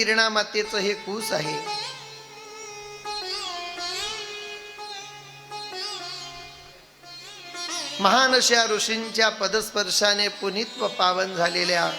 गिरणा मातेचं हे कूस आहे. महान अशा ऋषींच्या पदस्पर्शाने पुनित्व पावन झालेल्या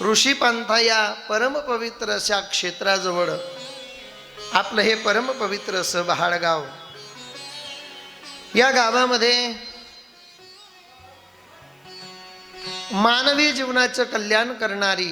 ऋषीपंथा या परमपवित्र अशा क्षेत्राजवळ आपलं हे परमपवित्र असं बहाडगाव. या गावामध्ये मानवी जीवनाचं कल्याण करणारी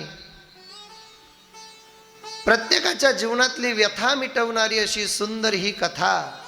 प्रत्येकाच्या जीवनातली व्यथा मिटवणारी अशी सुंदर ही कथा.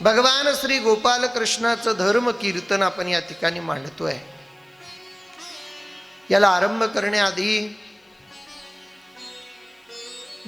भगवान श्री गोपाल कृष्णाचं धर्म कीर्तन आपण या ठिकाणी मांडतोय. याला आरंभ करण्याआधी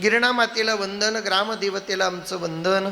गिरणा मातेला वंदन ग्रामदेवतेला आमचं वंदन.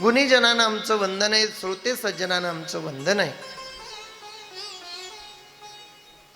गुणीजनांना आमचं वंदन आहे श्रोते सज्जनांना आमचं वंदन आहे.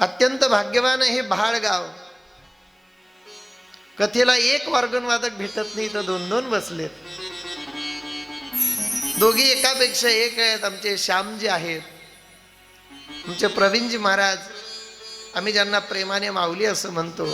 अत्यंत भाग्यवान आहे हे बहाळगाव कथेला एक वादक भेटत नाही तर दोन दोन बसलेत. दोघी एकापेक्षा एक आहेत आमचे श्यामजी आहेत. आमचे प्रवीणजी महाराज आम्ही ज्यांना प्रेमाने माऊली असं म्हणतो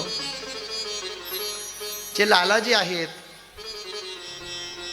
जे लालाजी आहेत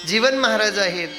जीवन महाराज आहेत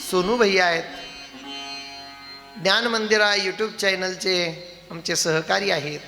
सोनू भैया आहेत. ज्ञान मंदिरा यूट्यूब चॅनलचे आमचे सहकारी आहेत.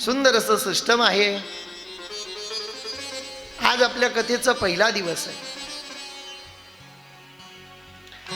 सुंदर असं सिस्टम आहे. आज आपल्या कथेचा पहिला दिवस आहे.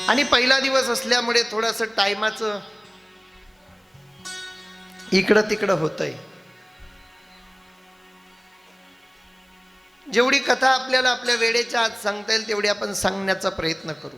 आणि पहिला दिवस असल्यामुळे थोडस टायमाचं इकडं तिकडं होतंय. जेवढी कथा आपल्याला आपल्या वेळेच्या आत सांगता येईल तेवढी आपण सांगण्याचा प्रयत्न करू.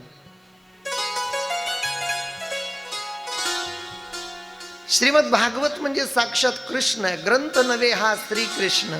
श्रीमद भागवत म्हणजे साक्षात कृष्ण ग्रंथ नव्हे हा श्रीकृष्ण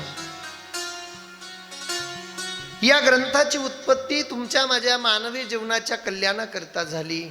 या ग्रंथाची उत्पत्ती तुमच्या माझ्या मानवी जीवनाच्या कल्याणाकरता झाली.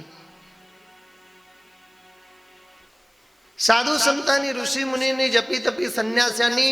साधू संतांनी ऋषी मुनी जपी तपी संन्यासांनी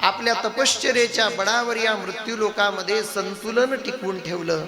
आपल्या तपश्चर्याच्या बळावर या मृत्यू लोकामध्ये संतुलन टिकवून ठेवलं.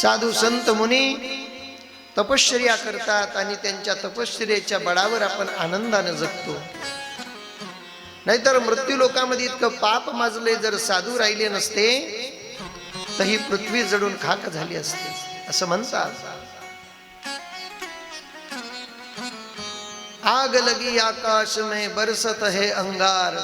साधू संत मुनी तपश्चर्या करतात आणि त्यांच्या तपश्चर्याच्या बळावर आपण आनंदाने जगतो. नाहीतर मृत्यू लोकामध्ये इतकं पाप माजले जर साधू राहिले नसते तर ही पृथ्वी जडून खाक झाली असते असं म्हणतात. आग लगी आकाश में बरसत है अंगार.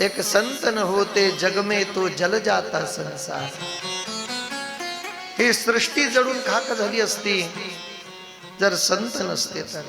एक संतन होते जग में तो जल जाता संसार. हे सृष्टी जडून खाक झाली असती जर संत नसते तर.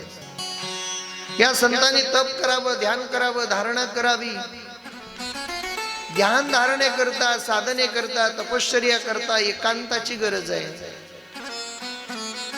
या संतांनी तप करावं ध्यान करावं धारणा करावी. ध्यान धारणे करता साधने करता तपश्चर्या करता एकांताची गरज आहे.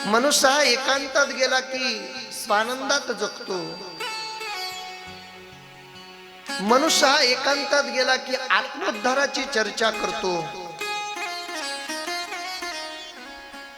मनुष्य हा एकांतात गेला की स्वानंदात जगतो. मनुष्य हा एकांतात गेला की आत्मोद्धाराची चर्चा करतो.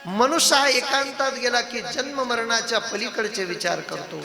मनुष्य हा एकांतात गेला की जन्म मरणाच्या पलीकडचे विचार करतो.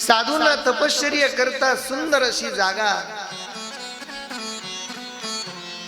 साधूंना तपश्चर्य करता सुंदर अशी जागा.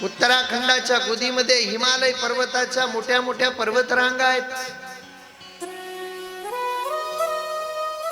उत्तराखंडाच्या गोदीमध्ये हिमालय पर्वताच्या मोठ्या मोठ्या पर्वतरांगा आहेत.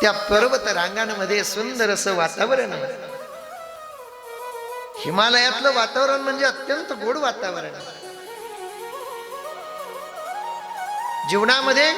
त्या पर्वत रांगांमध्ये सुंदर असं वातावरण आहे. हिमालयातलं वातावरण म्हणजे अत्यंत गोड वातावरण जीवनामध्ये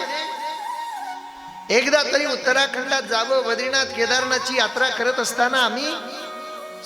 एकदा तरी उत्तराखंडात जावं बद्रीनाथ केदारनाथची यात्रा करत असताना आम्ही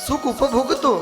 सुख उपभोगतो.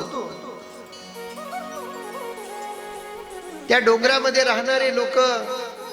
त्या डोंगरामध्ये राहणारे लोक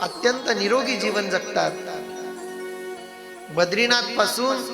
अत्यंत निरोगी जीवन जगतात. बद्रीनाथपासून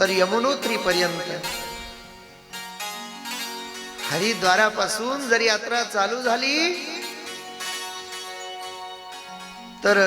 तर यमुनोत्री पर्यंत हरिद्वारापासून जर यात्रा चालू झाली तर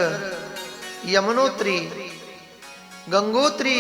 यमुनोत्री गंगोत्री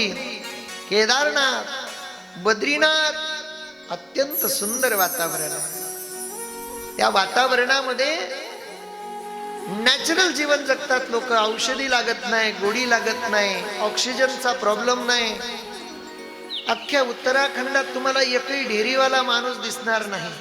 केदारनाथ बद्रीनाथ अत्यंत सुंदर वातावरण या वातावरणामध्ये नॅचरल जीवन जगतात लोक. औषधी लागत नाही गोडी लागत नाही ऑक्सिजनचा प्रॉब्लेम नाही. अख्ख्या उत्तराखंडात तुम्हाला एकही ढेरीवाला माणूस दिसणार नाही.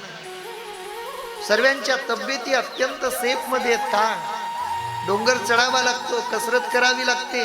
सर्वांच्या तब्येती अत्यंत सेफमध्ये आहेत का? डोंगर चढावा लागतो कसरत करावी लागते.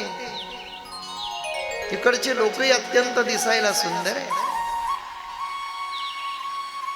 तिकडचे लोकही अत्यंत दिसायला सुंदर आहे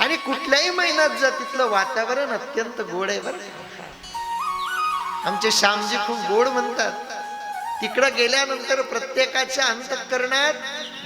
आणि कुठल्याही महिन्यात जा तिथलं वातावरण अत्यंत गोड आहे बरं आमचे श्यामजी खूप गोड म्हणतात तिकडं गेल्यानंतर प्रत्येकाच्या अंतःकरणात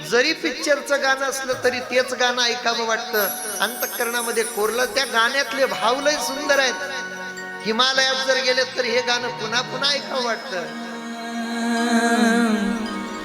जरी पिक्चरचं गाणं असलं तरी तेच गाणं ऐकावं वाटतं. अंतःकरणामध्ये कोरलं त्या गाण्यातले भाव लय सुंदर आहेत. हिमालयात जर गेले तर हे गाणं पुन्हा पुन्हा ऐकावं वाटतं.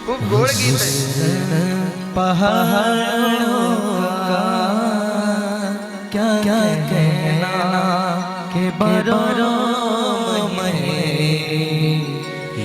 खूप गोड गीत आहे. पहाड़ों क्या क्या कहना के बरो में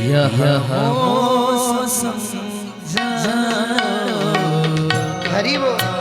यह हो हरी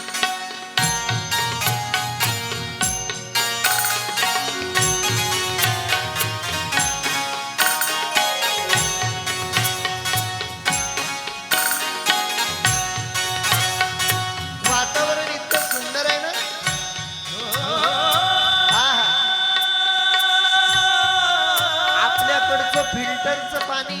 फिल्टरचं पाणी.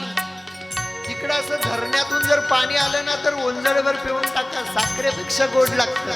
तिकडं असं धरण्यातून जर पाणी आलं ना तर ओंजळभर पिऊन टाका. साखरेपेक्षा गोड लागतं.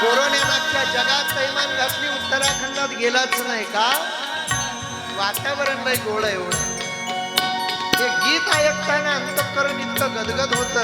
कोरोनाच्या जगात तैमान घातली उत्तराखंडात गेलाच नाही का? वातावरण नाही गोड आहे एवढं हे गीत ऐकताना अंतकरण इतकं गदगद होत.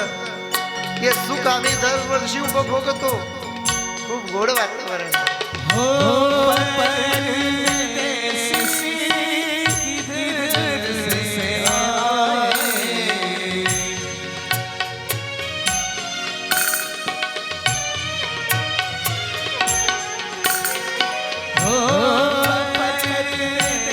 हे सुख आम्ही दरवर्षी उपभोगतो. खूप गोड वातावरण हो. हो, हो.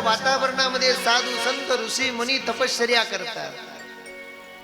वातावरणामध्ये साधू संत ऋषी मुनी तपश्चर्या करतात.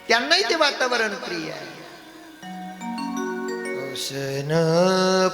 त्यांनाही ते वातावरण प्रिय आहे. ओशन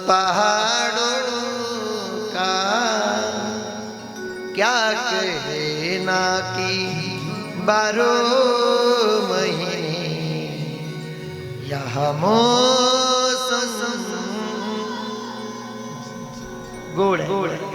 पहाड़ों का? क्या कहे ना की बारो महीने? यह मौसम गोड गोड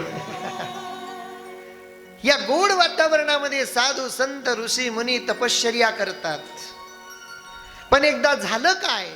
या गोड वातावरणामध्ये साधू संत ऋषी मुनी तपश्चर्या करतात. पण एकदा झालं काय?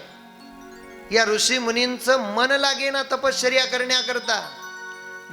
या ऋषी मुनींचं मन लागेना तपश्चर्या करण्याकरता.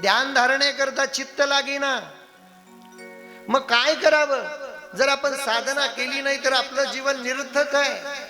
ध्यान धारणेकरता चित्त लागेना. मग काय करावं? जर आपण साधना केली नाही तर आपलं जीवन निरर्थक आहे.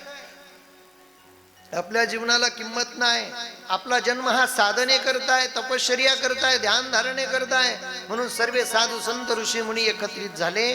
आपल्या जीवनाला किंमत नाही. आपला जन्म हा साधने करताय तपश्चर्या करताय ध्यान धारणे करताय. म्हणून सर्व साधू संत ऋषी मुनी एकत्रित झाले.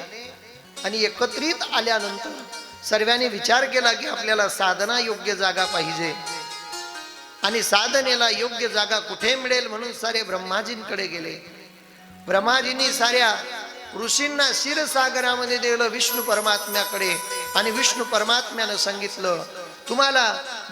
आणि एकत्रित आल्यानंतर सर्वांनी विचार केला की आपल्याला साधना योग्य जागा पाहिजे. आणि साधनेला योग्य जागा कुठे मिळेल म्हणून सारे ब्रह्माजींकडे गेले. ब्रह्माजींनी साऱ्या ऋषींना क्षीरसागरामध्ये दिलं विष्णू परमात्म्याकडे. आणि विष्णू परमात्म्यानं सांगितलं तुम्हाला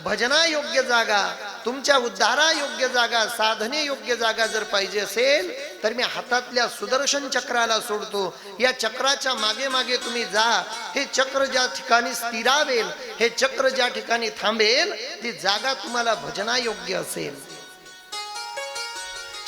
भजना योग्य जागा तुमच्या उद्धारा योग्य जागा साधने योग्य जागा जर पाहिजे असेल तर मी हातातल्या सुदर्शन चक्राला सोडतो. या चक्राच्या मागे मागे तुम्ही जा. हे चक्र ज्या ठिकाणी स्थिरावेल हे चक्र ज्या ठिकाणी थांबेल ती जागा तुम्हाला भजनायोग्य असेल.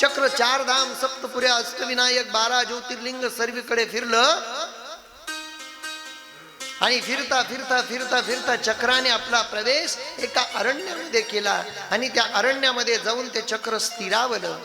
चक्र चार धाम सप्तपुऱ्या अष्टविनायक बारा ज्योतिर्लिंग सर्वीकडे फिरलं आणि फिरता फिरता फिरता फिरता चक्राने आपला प्रवेश एका अरण्यामध्ये केला. आणि त्या अरण्यामध्ये जाऊन ते चक्र स्थिरावलं.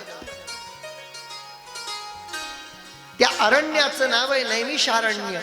त्या अरण्याचं नाव आहे नैमिषारण्य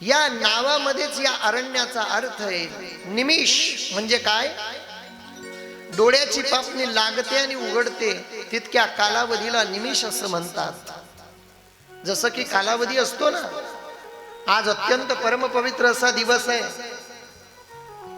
या नावामध्येच या अरण्याचा अर्थ आहे निमिष. म्हणजे काय? डोळ्याची पापणी लागते आणि उघडते. तितक्या कालावधीला निमिष असं म्हणतात. जसं की कालावधी असतो ना आज अत्यंत परमपवित्र असा दिवस आहे.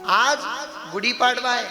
आज गुढीपाडवा आहे.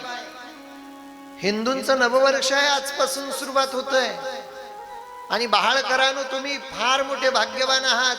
हिंदूंचं नववर्ष आहे आजपासून सुरुवात होत आहे आणि बहाळकरांनो तुम्ही फार मोठे भाग्यवान आहात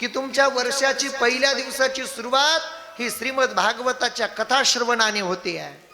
की तुमच्या वर्षाची पहिल्या दिवसाची सुरुवात ही श्रीमद भागवताच्या कथा श्रवणाने होते आहे.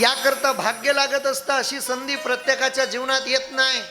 याकरता भाग्य लागत असतं अशी संधी प्रत्येकाच्या जीवनात येत नाही.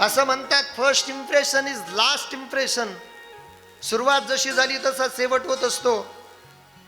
असं म्हणतात first impression is last impression सुरुवात जशी झाली तसा शेवट होत असतो.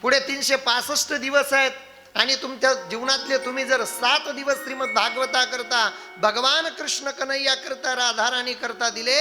पुढे तीनशे पासष्ट दिवस आहेत आणि तुमच्या जीवनातले तुम्ही जर सात दिवस श्रीमद भागवता करता भगवान कृष्ण कन्हैया करता राधाराणी करता दिले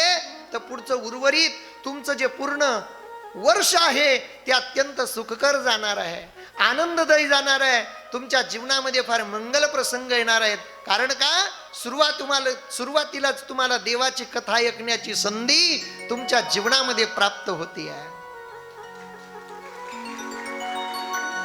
तर पुढचं उर्वरित तुमचं जे पूर्ण वर्ष आहे ते अत्यंत सुखकर जाणार आहे. आनंददायी जाणार आहे. तुमच्या जीवनामध्ये फार मंगल प्रसंग येणार आहेत. कारण का? सुरुवात तुम्हाला सुरुवातीलाच तुम्हाला देवाची कथा ऐकण्याची संधी तुमच्या जीवनामध्ये प्राप्त होती आहे.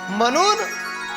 म्हणून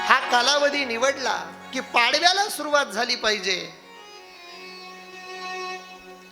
हा कालावधी निवडला की पाडव्याला सुरुवात झाली पाहिजे.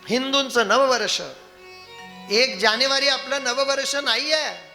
हिंदूंचं नववर्ष. एक जानेवारी आपलं नववर्ष नाही आहे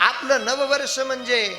आपलं नववर्ष म्हणजे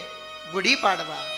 गुढीपाडवा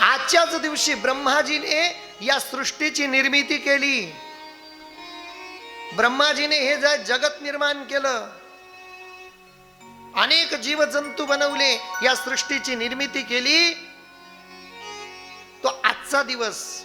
आजच्याच दिवशी ब्रह्माजीने या सृष्टीची निर्मिती केली. ब्रह्माजीने हे जे जगत निर्माण केलं. अनेक जीवजंतू बनवले या सृष्टीची निर्मिती केली. तो आजचा दिवस.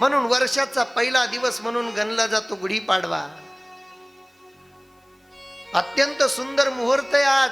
म्हणून वर्षाचा पहिला दिवस म्हणून गणला जातो गुढीपाडवा अत्यंत सुंदर मुहूर्त आहे आज.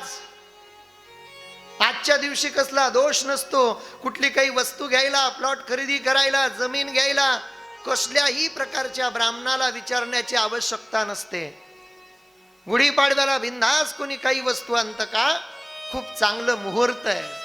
आजच्या दिवशी कसला दोष नसतो. कुठली काही वस्तू घ्यायला प्लॉट खरेदी करायला जमीन घ्यायला कसल्याही प्रकारच्या ब्राह्मणाला विचारण्याची आवश्यकता नसते. गुढीपाडव्याला बिंदास कोणी काही वस्तू आणतं का? खूप चांगलं मुहूर्त आहे.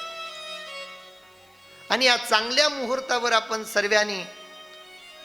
आणि या चांगल्या मुहूर्तावर आपण सर्वांनी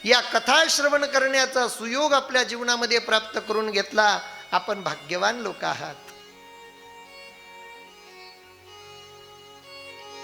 या कथा श्रवण करण्याचा सुयोग आपल्या जीवनामध्ये प्राप्त करून घेतला. आपण भाग्यवान लोक आहात.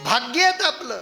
भाग्य आहेत आपलं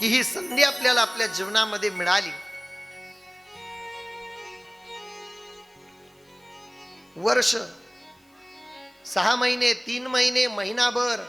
की ही संधी आपल्याला आपल्या जीवनामध्ये मिळाली. वर्ष सहा महिने तीन महिने महिनाभर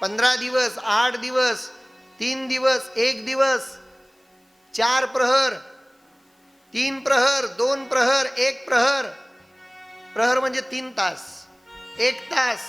पंधरा दिवस आठ दिवस तीन दिवस एक दिवस चार प्रहर तीन प्रहर दोन प्रहर एक प्रहर प्रहर म्हणजे तीन तास एक तास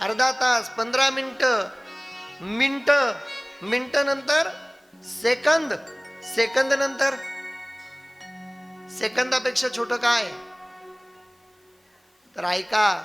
अर्धा तास पंधरा मिनटं मिनट मिनट नंतर सेकंद सेकंद नंतर. सेकंदापेक्षा छोट काय? तर ऐका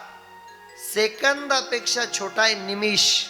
सेकंदापेक्षा छोटा आहे निमिष.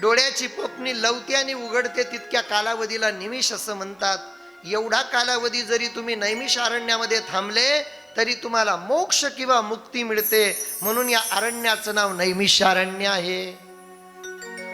डोळ्याची पपनी लवते आणि उघडते तितक्या कालावधीला निमिष असं म्हणतात. एवढा कालावधी जरी तुम्ही नैमिष अरण्यामध्ये थांबले तरी तुम्हाला मोक्ष किंवा मुक्ती मिळते. म्हणून या अरण्याचं नाव नैमिष अरण्य आहे.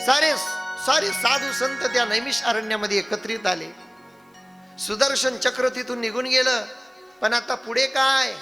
सारे सारे साधू संत त्या नैमिष अरण्यामध्ये एकत्रित आले. सुदर्शन चक्र तिथून निघून गेलं. पण आता पुढे काय?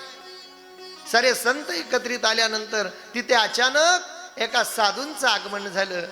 सारे संत एकत्रित आल्यानंतर तिथे अचानक एका साधूंचं आगमन झालं.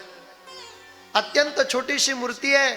अत्यंत छोटीशी मूर्ती आहे.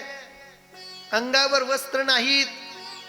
अंगावर वस्त्र नाहीत.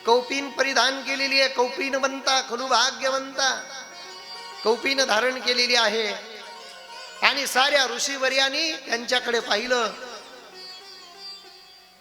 कौपीन परिधान केलेली आहे. कौपीन बनता खलु भाग्यवंता कौपीन धारण केलेली आहे. आणि साऱ्या ऋषीवर्यांनी त्यांच्याकडे पाहिलं.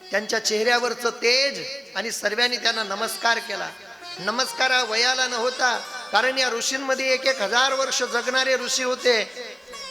त्यांच्या चेहऱ्यावरचं तेज आणि सर्वांनी त्यांना नमस्कार केला. नमस्कारा वयाला न होता कारण या ऋषींमध्ये एक एक हजार वर्ष जगणारे ऋषी होते.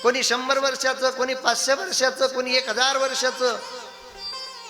कोणी शंभर वर्षाचं कोणी पाचशे वर्षाचं कोणी एक हजार वर्षाचं.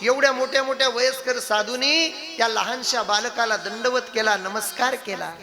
एवढ्या मोठ्या मोठ्या वयस्कर साधूंनी त्या लहानशा बालकाला दंडवत केला नमस्कार केला.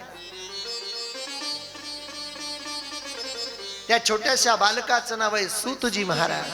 त्या छोट्याशा बालकाचं नाव आहे सूतजी महाराज.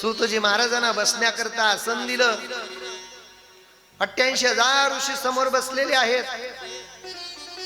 सूतजी महाराजांना बसण्याकरता आसन दिलं. अठ्ठ्याऐंशी हजार ऋषी समोर बसलेले आहेत.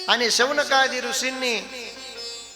आणि शौनकादी ऋषींनी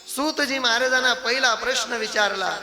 सूतजी महाराजांना पहिला प्रश्न विचारला.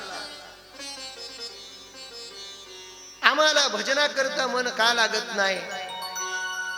आम्हाला भजना करता मन का लागत नाही?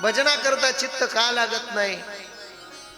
भजना करता चित्त का लागत नाही?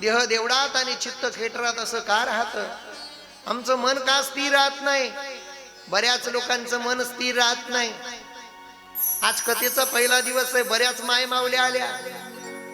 देह देवडात आणि चित्त खेटरात असं का राहत? आमचं मन का स्थिर राहत नाही? बऱ्याच लोकांचं मन स्थिर राहत नाही. आज कथेचा पहिला दिवस आहे बऱ्याच माय मावल्या आल्या.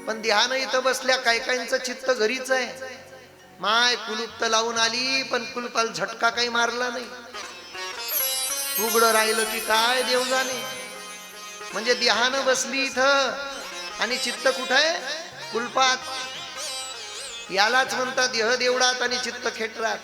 पण ध्यान इथं बसल्या काही काहींचं चित्त घरीच आहे. माय कुलूप तर लावून आली पण कुलपाला झटका काही मारला नाही. उघडं राहिलं की काय देव जाणे म्हणजे ध्यान बसली इथं. आणि चित्त कुठं आहे? कुलपात. यालाच म्हणतात देह देवडात आणि चित्त खेटरात.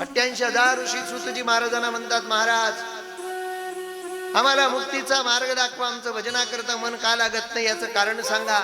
अठ्ठ्याऐंशी हजार ऋषी सुतजी महाराजांना म्हणतात महाराज आम्हाला मुक्तीचा मार्ग दाखवा आमचं भजना करता मन का लागत नाही याचं कारण सांगा.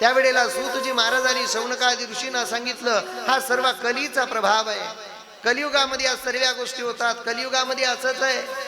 त्यावेळेला सूतजी महाराजांनी सौनकादी ऋषींना सांगितलं हा सर्व कलीचा प्रभाव आहे. कलियुगामध्ये या सर्व गोष्टी होतात. कलियुगामध्ये असंच आहे.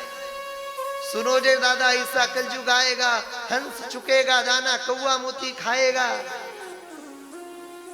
सुनो जे दादा ऐसा कलयुग आएगा हंस चुकेगा दाना कौवा मोती खाएगा।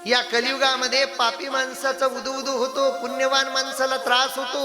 या कलियुगामध्ये पापी माणसाचा उदू उदू होतो पुण्यवान माणसाला त्रास होतो।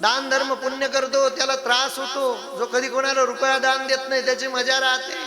दान धर्म पुण्य करतो त्याला त्रास होतो। जो कधी कोणाला रुपया दान देत नाही त्याची मजा राहते।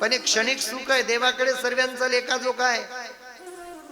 पण एक क्षणिक सुख आहे देवाकडे सर्वांचा लेखा जो काय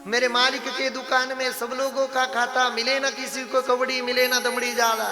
मेरे मालिक के दुकान में सब लोगों का खाता मिले ना किसी को कबड्डी मिले ना दमडी जाला।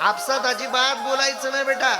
आपसात अजिबात बोलायचं नाही बेटा.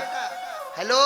हॅलो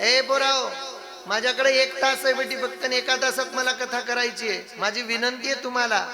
ए बोराव माझ्याकडे एक तास आहे बेटी फक्त एका तासात मला कथा करायची आहे. माझी विनंती आहे तुम्हाला.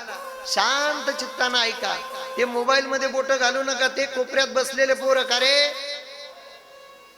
शांत चित्तानं ऐका. ते मोबाईल मध्ये बोट घालू नका ते कोपऱ्यात बसलेले पोर का रे?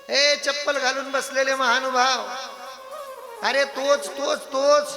ए चप्पल घालून बसलेले महानुभाव. अरे तोच तोच तोच.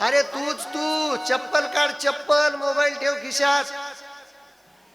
अरे तूच तू. चप्पल काढ चप्पल. मोबाईल ठेव खिशात.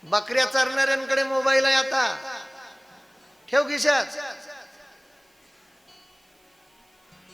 बकऱ्या चरणाऱ्यांकडे मोबाईल आहे आता. ठेव खिशात.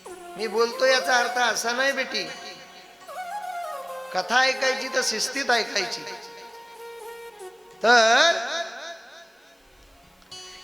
मी बोलतो याचा अर्थ असा नाही बेटी. कथा ऐकायची तर शिस्तीत ऐकायची. तर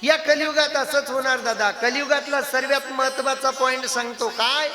या कलियुगात असंच होणार दादा. कलियुगातला सर्वात महत्त्वाचा पॉइंट सांगतो काय?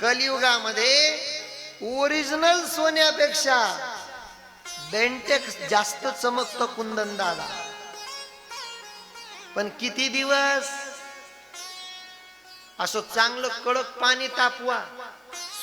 कलियुगामध्ये ओरिजिनल सोन्यापेक्षा बेंटेक्स जास्त चमकतं कुंदन दादा. पण किती दिवस? असं चांगलं कडक पाणी तापवा.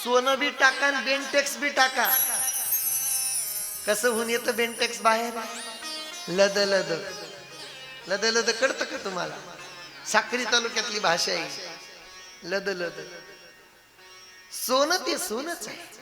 सोनं बी टाका आणि बेंटेक्स बी टाका. कसं होऊन येतं बेंटेक्स बाहेर? लद लद. लद लद कळतं का तुम्हाला? साक्री तालुक्यातली भाषा आहे. लद लद. सोनं ते सोनच आहे.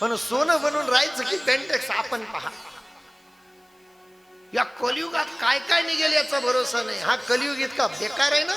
पण सोनं बनून राहायचं की पेंटेक्स आपण पहा. या कलियुगात काय काय निघेल याचा भरोसा नाही. हा कलियुग इतका बेकार आहे ना?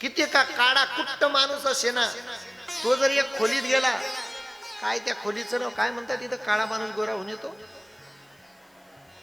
किती का काळा कुट्ट माणूस असे ना? तो जर एक खोलीत गेला काय त्या खोलीचं नाव काय म्हणतात तिथं काळा माणूस गोरा होऊन येतो?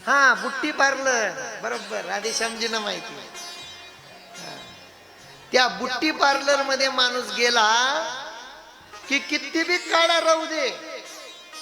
हा बुट्टी पार्लर. बरोबर राधेश्यामजीना माहिती. त्या बुट्टी पार्लरमध्ये माणूस गेला की किती बी काळा राहू दे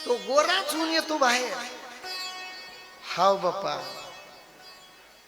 तो गोराच होऊन येतो बाहेर. हाव बापा.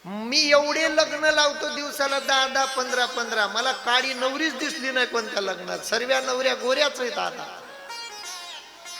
मी एवढे लग्न लावतो दिवसाला दहा दहा पंधरा पंधरा. मला काळी नवरीच दिसली नाही कोणत्या लग्नात. सर्व्या नवऱ्या गोऱ्याच आहेत आता.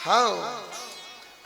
हाव.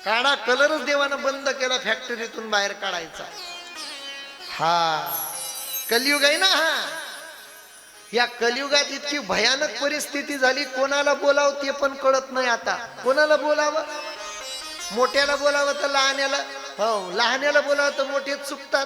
काळा कलरच देवानं बंद केला फॅक्टरीतून बाहेर काढायचा. हा. कलियुग आहे ना हा? या कलियुगात इतकी भयानक परिस्थिती झाली कोणाला बोलावं ते पण कळत नाही आता. कोणाला बोलावं? मोठ्याला बोलावं तर लहान्याला. हो लहान्याला बोलावं तर मोठे चुकतात.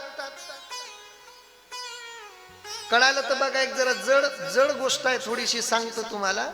कळालं तर बघा एक जरा जड जड गोष्ट आहे थोडीशी सांगतो तुम्हाला.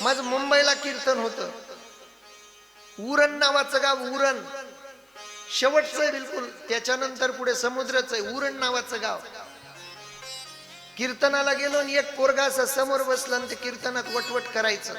माझं मुंबईला कीर्तन होतं. उरण नावाचं गाव उरण. शेवटचं बिलकुल. त्याच्यानंतर पुढे समुद्रच आहे उरण नावाचं गाव. कीर्तनाला गेलो आणि एक पोरगा असं समोर बसला आणि ते कीर्तनात वटवट करायचं.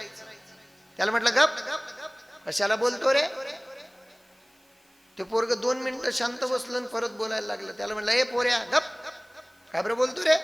त्याला म्हटलं गप. कशाला बोलतो रे? ते पोरग दोन मिनिटं शांत बसलं आणि परत बोलायला लागलं. त्याला म्हटलं ए पोऱ्या गप. काय बरं बोलतो रे?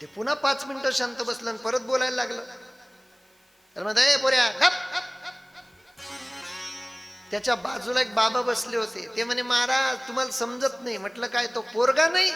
ते पुन्हा पाच मिनिटं शांत बसलं आणि परत बोलायला लागलं. त्याला म्हणत ए पोऱ्या गप. त्याच्या बाजूला एक बाबा बसले होते. ते म्हणे महाराज तुम्हाला समजत नाही. म्हटलं काय तो पोरगा नाही?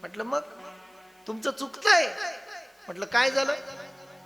म्हटलं मग तुमचं चुकतंय म्हटलं काय झालं?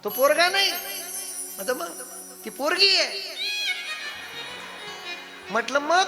तो पोरगा नाही. म्हटलं मग ती पोरगी आहे. म्हटलं मग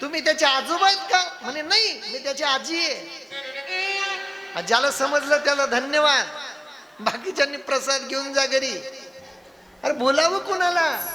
तुम्ही त्याचे आजोबा आहेत का? म्हणे नाही मी त्याची आजी आहे. ज्याला समजलं त्याला धन्यवाद. बाकीच्यांनी प्रसाद घेऊन जा घरी. अरे बोलावं कोणाला?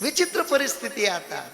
विचित्र परिस्थिती आहे आता.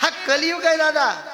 हा कलियुग आहे दादा.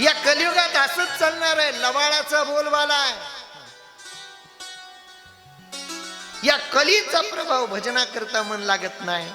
या कलियुगात असंच चालणार आहे. लवाळाचा बोलवाला आहे. या कलीचा प्रभाव भजना करता मन लागत नाही.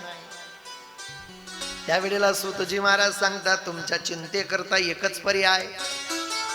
त्यावेळेला सुतजी महाराज सांगतात तुमच्या चिंते करता एकच पर्याय.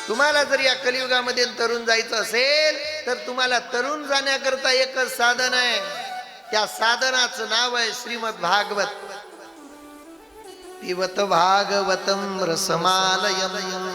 तुम्हाला जर या कलियुगामध्ये तरुण जायचं असेल तर तुम्हाला तरुण जाण्याकरता एकच साधन आहे. त्या साधनाचं नाव आहे श्रीमद भागवत पिवत भागवतम रसमालयम.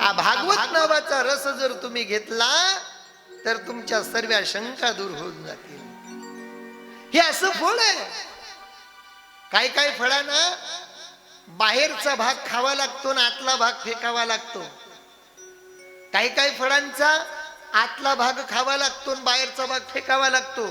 हा भागवत नावाचा रस जर तुम्ही घेतला तर तुमच्या सर्व शंका दूर होऊन जातील. हे असं फळ आहे. काही काही फळांना बाहेरचा भाग खावा लागतो ना आतला भाग फेकावा लागतो. काही काही फळांचा आतला भाग खावा लागतो आणि बाहेरचा भाग फेकावा लागतो.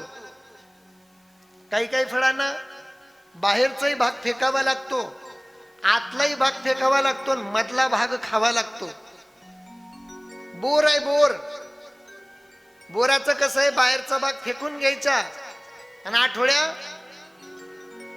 काही काही फळांना बाहेरचाही भाग फेकावा लागतो. आतलाही भाग फेकावा लागतो आणि मधला भाग खावा लागतो. बोर आहे बोर. बोराचं कसं आहे बाहेरचा भाग फेकून घ्यायचा. आणि आठवड्या?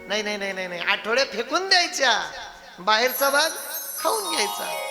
नाही नाही नाही नाही नाही. आठवड्या फेकून द्यायच्या. बाहेरचा भाग खाऊन घ्यायचा.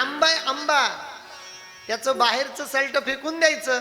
आंबा आहे आंबा. त्याचं बाहेरचं सल्ट फेकून द्यायचं.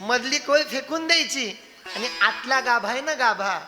मधली कोय फेकून द्यायची? आणि आतला गाभा आहे ना गाभा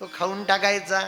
तो खाऊन टाकायचा.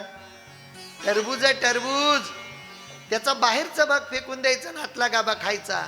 टरबूज आहे टरबूज. त्याचा बाहेरचा भाग फेकून द्यायचा ना आतला गाभा खायचा.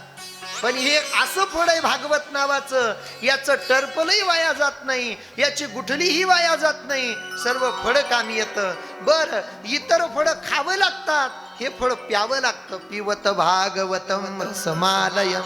पण हे असं फळ आहे भागवत नावाचं याचं टर्पलही वाया जात नाही याची गुठलीही वाया जात नाही. सर्व फळ कामी येतं. बर इतर फळं खावं लागतात हे फळ प्यावं लागतं. पिवत भागवतम समालय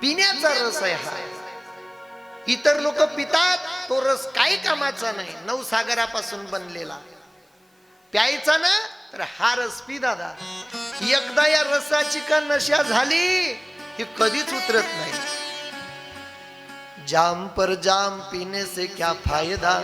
पिण्याचा रस आहे हा. इतर लोक पितात तो रस काही कामाचा नाही. नवसागरापासून बनलेला. प्यायचा ना तर हा रस पी दादा. एकदा या रसाची का नशा झाली ही कधीच उतरत नाही. जाम पर जाम पीने से क्या फायदा?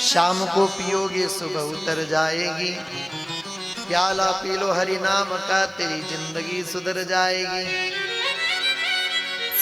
शाम को पियोगे सुबह उतर जाएगी. प्याला पी लो हरि नाम का तेरी जिंदगी सुधर जाएगी.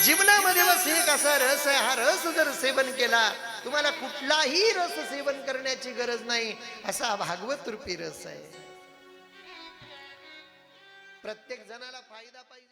जीवनामध्ये बस एक असा रस आहे हा रस जर सेवन केला तुम्हाला कुठलाही रस सेवन करण्याची गरज नाही असा भागवत रूपी रस आहे. प्रत्येक जणाला फायदा पाहिजे.